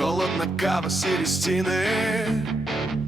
холодна кава, сірі стіни,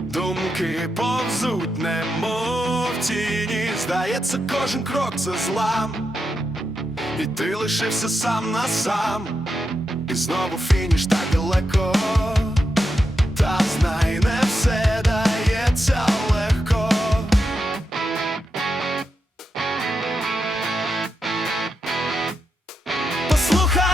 думки повзуть, немов тіні. Здається, кожен крок це злам, і ти лишився сам на сам, і знову фініш так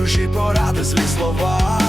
Чужі поради, злі слова.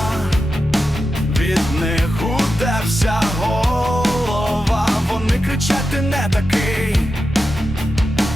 Від них гуде вся голова, вони кричать, ти не такий,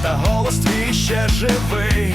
та голос твій ще живий,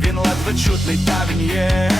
він ледве чутний, та він є,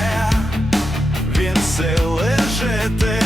він сили жити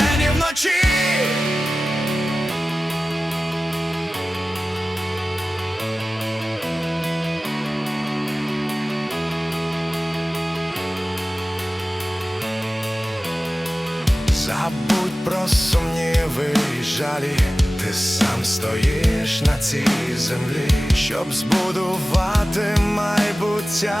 Забудь про сумніви і жалі, ти сам стоїш на цій землі, щоб збудувати майбуття.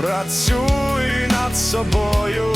Працюй над собою,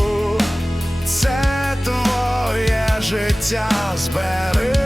це твоє життя, збери